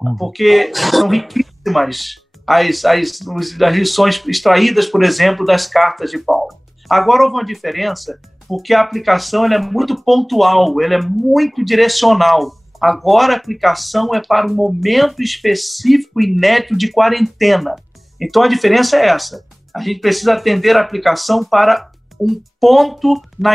uhum. porque são riquíssimas as, as, as lições extraídas, por exemplo, das cartas de Paulo. Agora houve uma diferença porque a aplicação é muito pontual, ela é muito direcional. Agora a aplicação é para um momento específico inédito de quarentena. Então a diferença é essa. A gente precisa atender a aplicação para um ponto na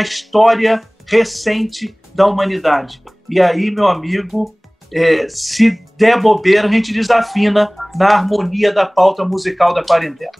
história recente da humanidade. E aí, meu amigo, é, se der bobeira, a gente desafina na harmonia da pauta musical da quarentena.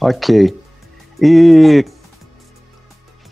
Ok. E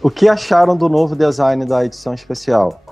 o que acharam do novo design da edição especial?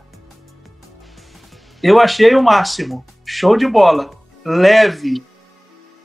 Eu achei o máximo. Show de bola. Leve,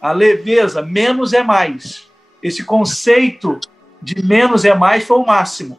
a leveza, menos é mais. Esse conceito de menos é mais foi o máximo.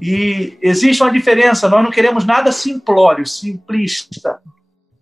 E existe uma diferença, nós não queremos nada simplório, simplista,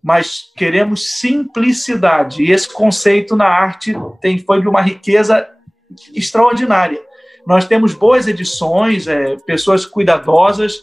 mas queremos simplicidade. E esse conceito na arte tem, foi de uma riqueza extraordinária. Nós temos boas edições, é, pessoas cuidadosas,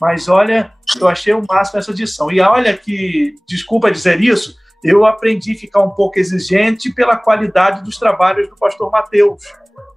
mas olha, eu achei o máximo essa edição. E olha que, desculpa dizer isso, eu aprendi a ficar um pouco exigente pela qualidade dos trabalhos do pastor Mateus.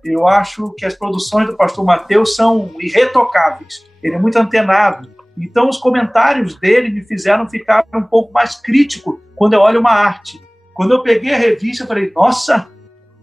Eu acho que as produções do pastor Mateus são irretocáveis. Ele é muito antenado Então, os comentários dele me fizeram ficar um pouco mais crítico quando eu olho uma arte. Quando eu peguei a revista, eu falei, nossa,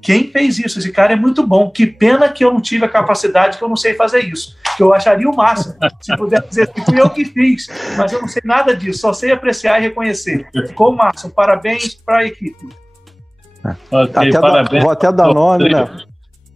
quem fez isso? Esse cara é muito bom. Que pena que eu não tive a capacidade, que eu não sei fazer isso. Que eu acharia o máximo se pudesse dizer que fui eu que fiz, mas eu não sei nada disso, só sei apreciar e reconhecer. Ficou o máximo. Parabéns para a equipe. Okay, até parabéns. vou até dar nome, né?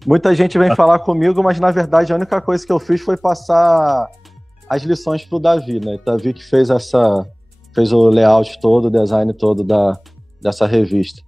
Muita gente vem falar comigo, mas na verdade a única coisa que eu fiz foi passar as lições para o Davi, né? Davi que fez essa, fez o layout todo, o design todo da, dessa revista.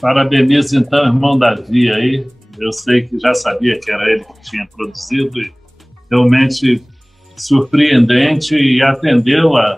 Parabenizo então, irmão Davi aí. Eu sei que já sabia que era ele que tinha produzido e realmente surpreendente e atendeu a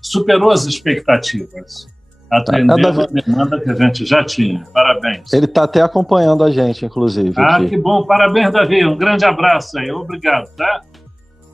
superou as expectativas. Atendeu é, a demanda que a gente já tinha. Parabéns. Ele está até acompanhando a gente, inclusive. Ah, aqui. que bom. Parabéns, Davi. Um grande abraço aí. Obrigado, tá?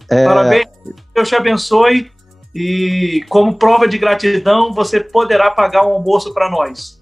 É... Parabéns. Deus te abençoe. E como prova de gratidão, você poderá pagar um almoço para nós.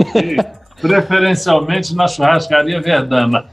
Okay. Preferencialmente na churrascaria Verdana.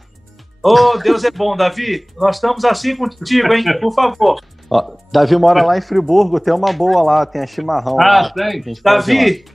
Oh, Deus é bom, Davi. Nós estamos assim contigo, hein? Por favor. Ó, Davi mora lá em Friburgo, tem uma boa lá, tem a chimarrão. Ah, lá, tem. Davi,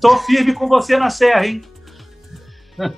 tô firme com você na serra, hein?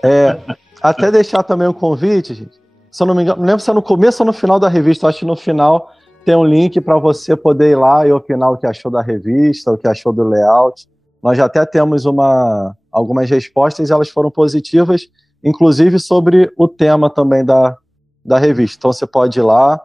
É, até deixar também o um convite, gente. Se eu não me engano, não lembro se é no começo ou no final da revista, acho que no final tem um link para você poder ir lá e opinar o que achou da revista, o que achou do layout. Nós já até temos uma, algumas respostas elas foram positivas, inclusive sobre o tema também da, da revista. Então você pode ir lá,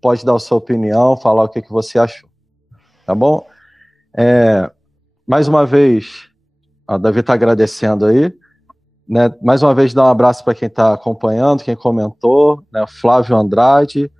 pode dar a sua opinião, falar o que, que você achou. Tá bom? É, mais uma vez, a Davi está agradecendo aí. Né? Mais uma vez, dar um abraço para quem está acompanhando, quem comentou, né? Flávio Andrade,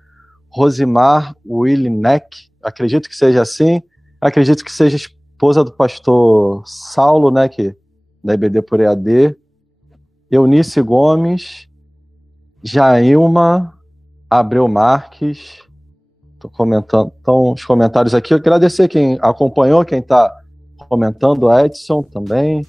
Rosimar Neck, acredito que seja assim, acredito que seja esposa do pastor Saulo, né, que, da IBD por EAD, Eunice Gomes, Jailma, Abreu Marques, Tô comentando. Então, os comentários aqui. Agradecer quem acompanhou, quem está comentando, Edson também.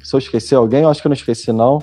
Se eu esqueci alguém, eu acho que eu não esqueci, não.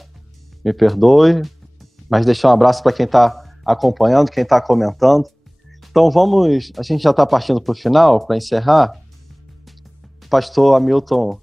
Me perdoe. Mas deixar um abraço para quem está acompanhando, quem está comentando. Então vamos. A gente já está partindo para o final, para encerrar. Pastor Hamilton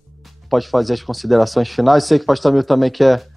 pode fazer as considerações finais. Sei que o pastor Hamilton também quer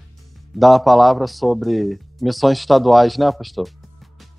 dar uma palavra sobre missões estaduais, né, pastor?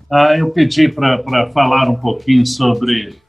Ah, eu pedi para falar um pouquinho sobre,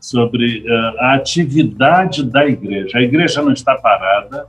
sobre uh, a atividade da igreja. A igreja não está parada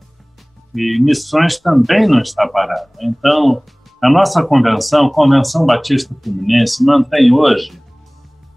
e missões também não está parada. Então, a nossa convenção, Convenção Batista Fluminense, mantém hoje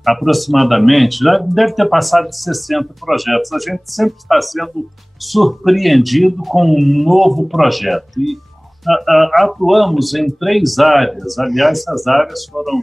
aproximadamente, já deve ter passado de 60 projetos. A gente sempre está sendo surpreendido com um novo projeto. E a, a, atuamos em três áreas. Aliás, essas áreas foram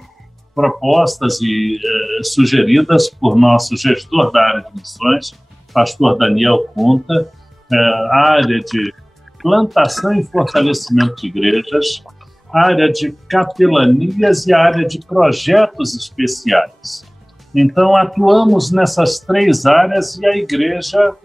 propostas e eh, sugeridas por nosso gestor da área de missões, pastor Daniel Conta, eh, área de plantação e fortalecimento de igrejas, área de capelanias e área de projetos especiais. Então, atuamos nessas três áreas e a igreja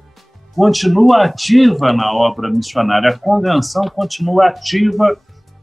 continua ativa na obra missionária, a convenção continua ativa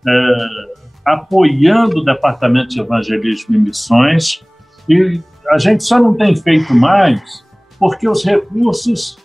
eh, apoiando o Departamento de Evangelismo e Missões, e a gente só não tem feito mais porque os recursos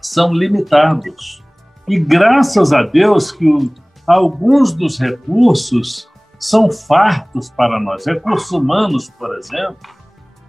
são limitados. E graças a Deus que o, alguns dos recursos são fartos para nós. Recursos humanos, por exemplo,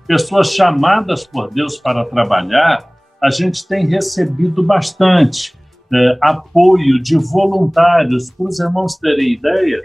pessoas chamadas por Deus para trabalhar, a gente tem recebido bastante é, apoio de voluntários. Para os irmãos terem ideia,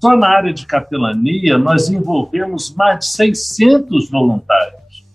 só na área de capelania, nós envolvemos mais de 600 voluntários.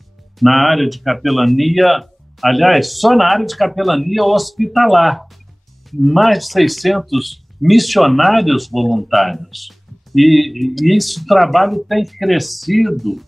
Na área de capelania, aliás, só na área de capelania hospitalar, mais de 600 missionários voluntários. E, e esse trabalho tem crescido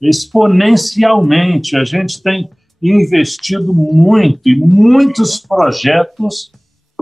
exponencialmente. A gente tem investido muito e muitos projetos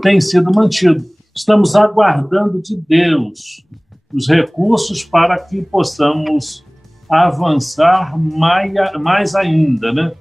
têm sido mantidos. Estamos aguardando de Deus os recursos para que possamos avançar mais, mais ainda. Né?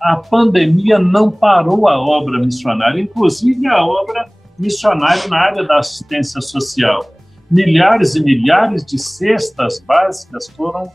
A pandemia não parou a obra missionária, inclusive a obra missionária na área da assistência social. Milhares e milhares de cestas básicas foram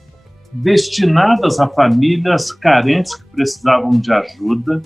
destinadas a famílias carentes que precisavam de ajuda.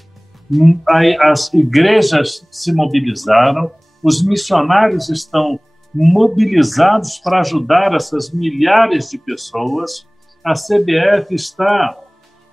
As igrejas se mobilizaram, os missionários estão mobilizados para ajudar essas milhares de pessoas. A CBF está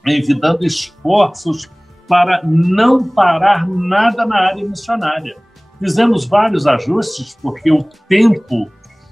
envidando esforços para não parar nada na área missionária. Fizemos vários ajustes, porque o tempo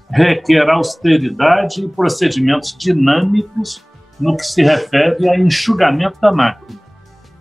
requer austeridade e procedimentos dinâmicos no que se refere a enxugamento da máquina.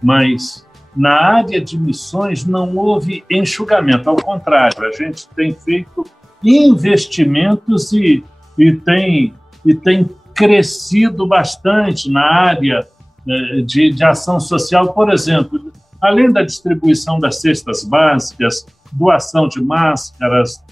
Mas na área de missões não houve enxugamento, ao contrário, a gente tem feito investimentos e, e, tem, e tem crescido bastante na área eh, de, de ação social, por exemplo, além da distribuição das cestas básicas, doação de máscaras,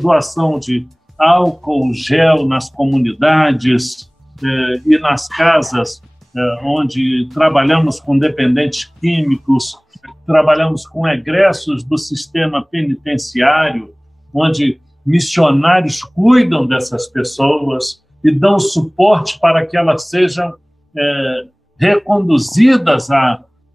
doação de álcool gel nas comunidades eh, e nas casas eh, onde trabalhamos com dependentes químicos, trabalhamos com egressos do sistema penitenciário, onde missionários cuidam dessas pessoas e dão suporte para que elas sejam é, reconduzidas à,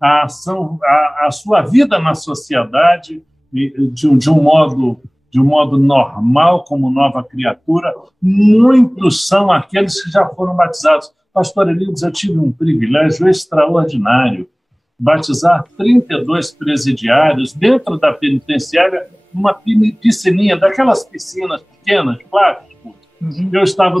à ação, à, à, sua vida na sociedade de, de um modo de um modo normal, como nova criatura, muitos são aqueles que já foram batizados. Pastor Elides, eu tive um privilégio extraordinário, batizar 32 presidiários dentro da penitenciária, uma piscininha, daquelas piscinas pequenas, plástico. Uhum. Eu estava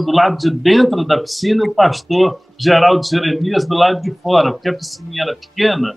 do lado de dentro da piscina e o pastor Geraldo Jeremias do lado de fora, porque a piscininha era pequena.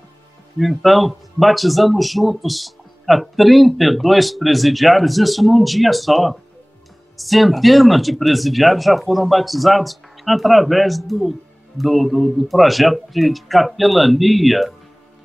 Então, batizamos juntos a 32 presidiários, isso num dia só. Centenas de presidiários já foram batizados através do, do, do, do projeto de, de capelania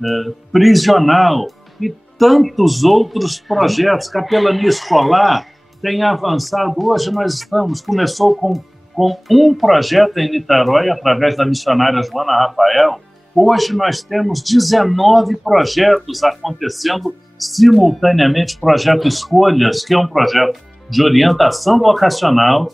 eh, prisional e tantos outros projetos. Capelania escolar tem avançado. Hoje nós estamos, começou com, com um projeto em Niterói, através da missionária Joana Rafael. Hoje nós temos 19 projetos acontecendo simultaneamente Projeto Escolhas, que é um projeto de orientação vocacional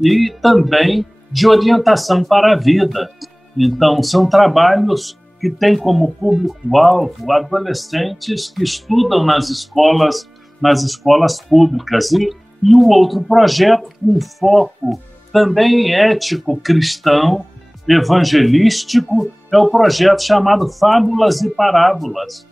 e também de orientação para a vida. Então, são trabalhos que têm como público-alvo adolescentes que estudam nas escolas, nas escolas públicas. E, e o outro projeto com foco também ético cristão, evangelístico, é o projeto chamado Fábulas e Parábolas,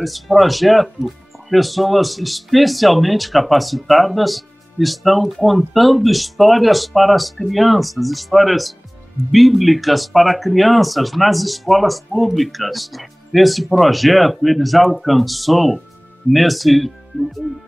esse projeto, pessoas especialmente capacitadas estão contando histórias para as crianças, histórias bíblicas para crianças nas escolas públicas. Esse projeto ele já alcançou nesse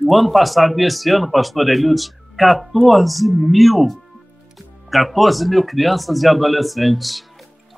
o ano passado e esse ano, pastor Eliudes, 14 mil 14 mil crianças e adolescentes.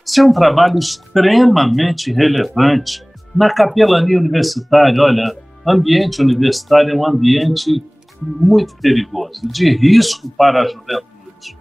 Isso é um trabalho extremamente relevante na capelania universitária, olha, ambiente universitário é um ambiente muito perigoso, de risco para a juventude.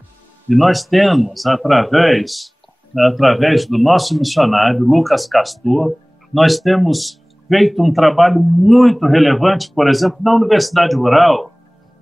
E nós temos, através, através do nosso missionário, Lucas Castor, nós temos feito um trabalho muito relevante, por exemplo, na Universidade Rural,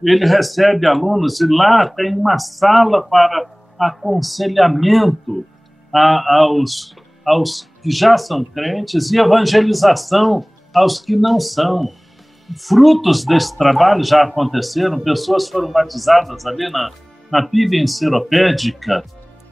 ele recebe alunos e lá tem uma sala para aconselhamento a, aos, aos que já são crentes e evangelização aos que não são. Frutos desse trabalho já aconteceram, pessoas foram batizadas ali na, na PIB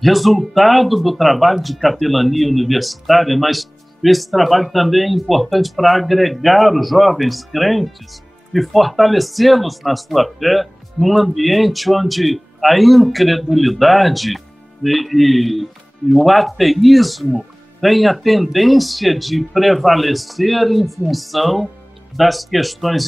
resultado do trabalho de capelania universitária, mas esse trabalho também é importante para agregar os jovens crentes e fortalecê-los na sua fé num ambiente onde a incredulidade e, e, e o ateísmo tem a tendência de prevalecer em função das questões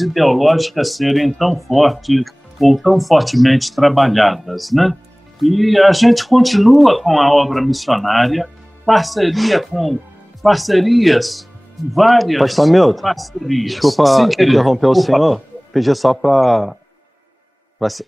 ideológicas serem tão fortes ou tão fortemente trabalhadas, né? E a gente continua com a obra missionária, parceria com parcerias, várias Pastor Milton, parcerias. Desculpa Sim, interromper o senhor, pedir só para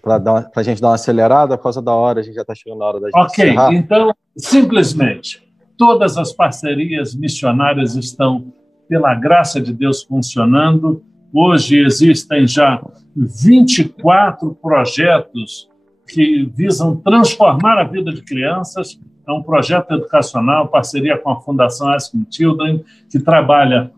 para a gente dar uma acelerada, por causa da hora, a gente já está chegando na hora da gente Ok, encerrar. então, simplesmente, Todas as parcerias missionárias estão, pela graça de Deus, funcionando. Hoje existem já 24 projetos que visam transformar a vida de crianças. é um projeto educacional, parceria com a Fundação Aspen Children, que trabalha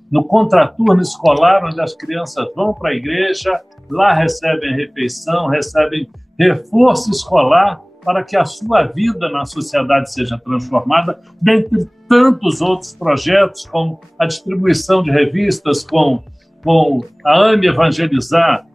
no contraturno escolar, onde as crianças vão para a igreja, lá recebem refeição, recebem reforço escolar para que a sua vida na sociedade seja transformada, dentre tantos outros projetos, como a distribuição de revistas, com, com a AME Evangelizar,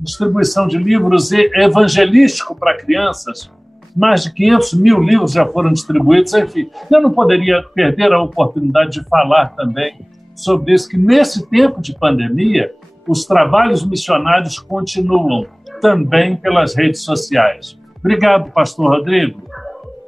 distribuição de livros evangelístico para crianças, mais de 500 mil livros já foram distribuídos, enfim. Eu não poderia perder a oportunidade de falar também sobre isso, que nesse tempo de pandemia, os trabalhos missionários continuam também pelas redes sociais. Obrigado, pastor Rodrigo.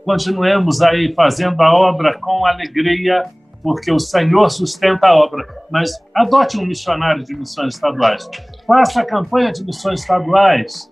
Continuemos aí fazendo a obra com alegria, porque o Senhor sustenta a obra. Mas adote um missionário de missões estaduais. Faça a campanha de missões estaduais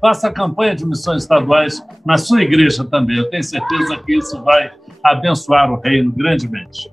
faça a campanha de missões estaduais na sua igreja também. Eu tenho certeza que isso vai abençoar o reino grandemente.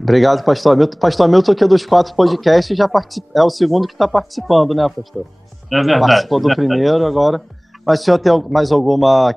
Obrigado, pastor Hamilton. Pastor Hamilton, aqui dos quatro podcasts, já é o segundo que está participando, né, pastor? É verdade. Participou do é verdade. primeiro agora. Mas o senhor tem mais alguma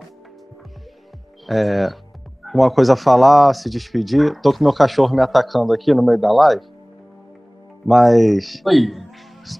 é, uma coisa a falar, se despedir? Estou com meu cachorro me atacando aqui no meio da live. Mas. Oi.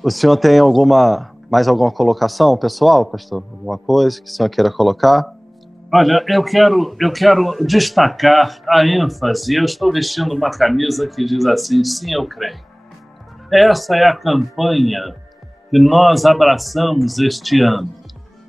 O senhor tem alguma mais alguma colocação, pessoal, pastor? Alguma coisa que o senhor queira colocar? Olha, eu quero, eu quero destacar a ênfase. Eu estou vestindo uma camisa que diz assim: sim, eu creio. Essa é a campanha que nós abraçamos este ano.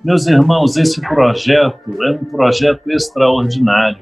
Meus irmãos, esse projeto é um projeto extraordinário.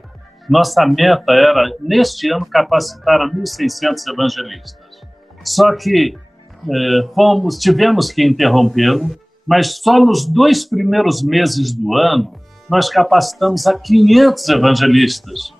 Nossa meta era, neste ano, capacitar a 1.600 evangelistas. Só que é, fomos, tivemos que interrompê-lo, mas só nos dois primeiros meses do ano nós capacitamos a 500 evangelistas.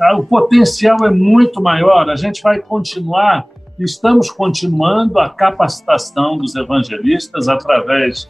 Ah, o potencial é muito maior, a gente vai continuar, estamos continuando a capacitação dos evangelistas através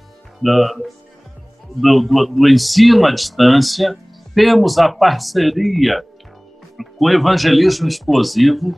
do, do, do ensino à distância, temos a parceria com o evangelismo explosivo,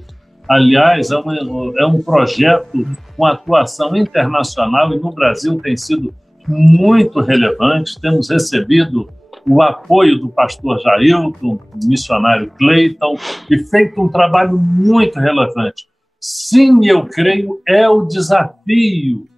Aliás, é um, é um projeto com atuação internacional e no Brasil tem sido muito relevante. Temos recebido o apoio do pastor Jailton, do missionário Clayton, e feito um trabalho muito relevante. Sim, eu creio, é o desafio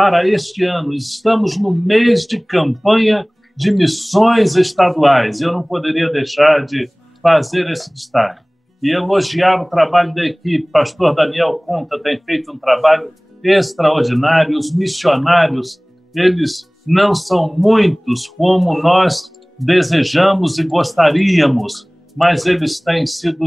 para este ano. Estamos no mês de campanha de missões estaduais. Eu não poderia deixar de fazer esse destaque e elogiar o trabalho da equipe. Pastor Daniel Conta tem feito um trabalho extraordinário. Os missionários, eles não são muitos como nós desejamos e gostaríamos, mas eles têm sido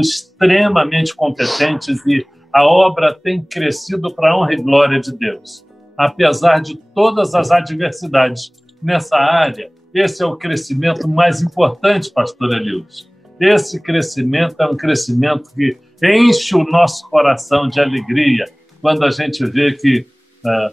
extremamente competentes e a obra tem crescido para a honra e glória de Deus. Apesar de todas as adversidades nessa área, esse é o crescimento mais importante, pastor Elius esse crescimento é um crescimento que enche o nosso coração de alegria quando a gente vê que uh,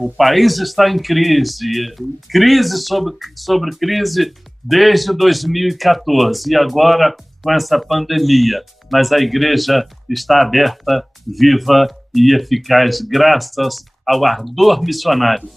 uh, o país está em crise, crise sobre, sobre crise desde 2014 e agora com essa pandemia. Mas a igreja está aberta, viva e eficaz, graças ao ardor missionário.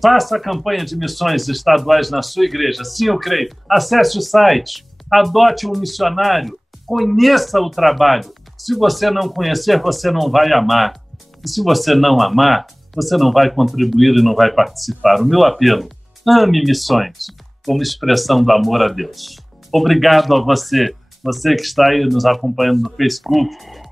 Faça a campanha de missões estaduais na sua igreja. Sim, eu creio. Acesse o site adote um missionário, conheça o trabalho. Se você não conhecer, você não vai amar. E se você não amar, você não vai contribuir e não vai participar. O meu apelo: ame missões como expressão do amor a Deus. Obrigado a você, você que está aí nos acompanhando no Facebook,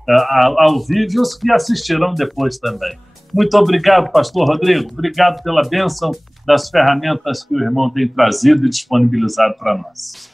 eh, ao vivo e os que assistirão depois também. Muito obrigado, Pastor Rodrigo. Obrigado pela bênção das ferramentas que o irmão tem trazido e disponibilizado para nós.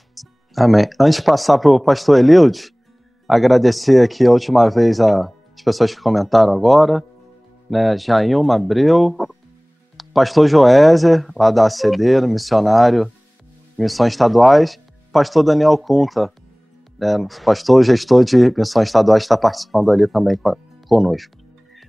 Amém. Antes de passar para o pastor Eliud, agradecer aqui a última vez as pessoas que comentaram agora, né? Jailma Abreu, pastor Joézer, lá da ACD, missionário missões estaduais, pastor Daniel Cunta, né? pastor gestor de missões estaduais, está participando ali também conosco.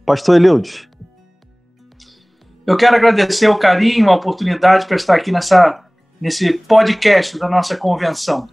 Pastor Eliud. Eu quero agradecer o carinho, a oportunidade para estar aqui nessa, nesse podcast da nossa convenção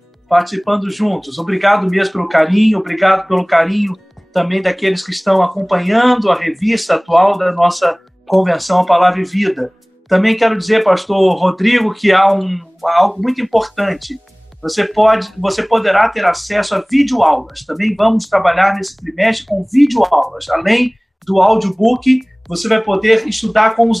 participando juntos. Obrigado mesmo pelo carinho, obrigado pelo carinho também daqueles que estão acompanhando a revista atual da nossa convenção A Palavra e Vida. Também quero dizer, pastor Rodrigo, que há um, algo muito importante. você, pode, você poderá ter acesso a videoaulas. Também vamos trabalhar nesse trimestre com videoaulas. Além do audiobook, você vai poder estudar com os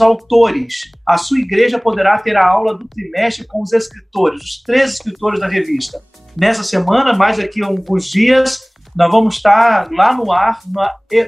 autores. A sua igreja poderá ter a aula do trimestre com os escritores, os três escritores da revista. Nessa semana, mais daqui a alguns dias, nós vamos estar lá no ar,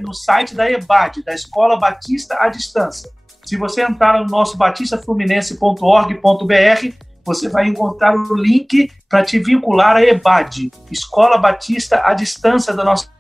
no site da EBAD, da Escola Batista à Distância. Se você entrar no nosso batistafluminense.org.br, você vai encontrar o link para te vincular à EBAD, Escola Batista à Distância da nossa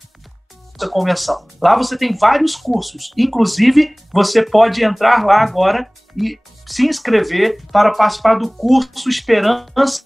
convenção. Lá você tem vários cursos, inclusive você pode entrar lá agora e se inscrever para participar do curso Esperança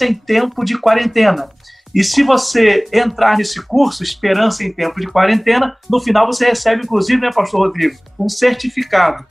em Tempo de Quarentena. E se você entrar nesse curso, Esperança em Tempo de Quarentena, no final você recebe, inclusive, né, Pastor Rodrigo, um certificado.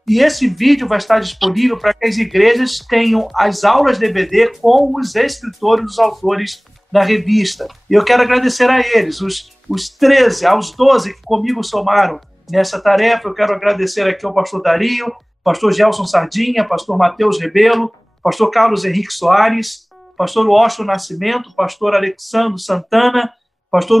E esse vídeo vai estar disponível para que as igrejas tenham as aulas DBD com os escritores, os autores da revista. E eu quero agradecer a eles, os, os 13, aos 12 que comigo somaram nessa tarefa. Eu quero agradecer aqui ao pastor Dario, pastor Gelson Sardinha, pastor Matheus Rebelo, pastor Carlos Henrique Soares, pastor Washington Nascimento, pastor Alexandre Santana, pastor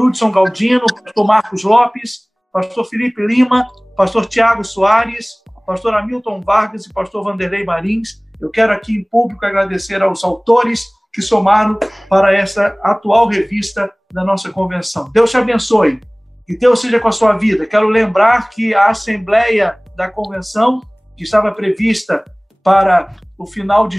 Hudson Galdino, pastor Marcos Lopes, pastor Felipe Lima, pastor Tiago Soares, pastor Hamilton Vargas e pastor Vanderlei Marins. Eu quero aqui em público agradecer aos autores que somaram para essa atual revista da nossa convenção. Deus te abençoe. Que Deus seja com a sua vida. Quero lembrar que a Assembleia da Convenção, que estava prevista para o final de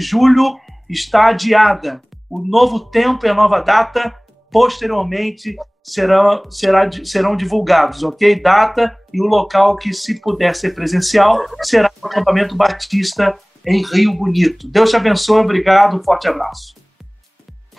julho, está adiada. O novo tempo e a nova data, posteriormente, serão, será, serão divulgados, ok? Data e o local que, se puder ser presencial, será o acampamento Batista em Rio Bonito. Deus te abençoe, obrigado, um forte abraço.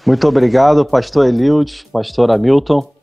Muito obrigado, pastor Eliud, pastor Hamilton,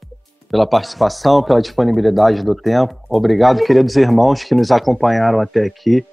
pela participação, pela disponibilidade do tempo. Obrigado, queridos irmãos que nos acompanharam até aqui.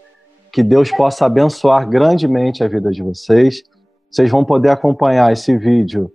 Que Deus possa abençoar grandemente a vida de vocês. Vocês vão poder acompanhar esse vídeo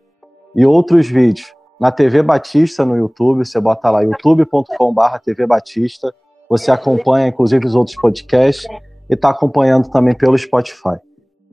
e outros vídeos na TV Batista no YouTube. Você bota lá youtube.com/barra TV Batista. Você acompanha, inclusive, os outros podcasts e está acompanhando também pelo Spotify.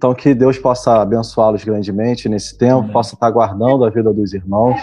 Então, que Deus possa abençoá-los grandemente nesse tempo, Amém. possa estar guardando a vida dos irmãos.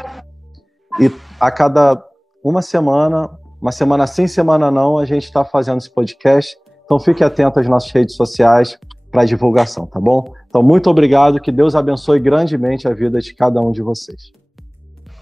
E a cada uma semana, uma semana sim, semana não, a gente está fazendo esse podcast. Então, fique atento às nossas redes sociais para divulgação, tá bom? Então, muito obrigado, que Deus abençoe grandemente a vida de cada um de vocês.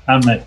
Amém.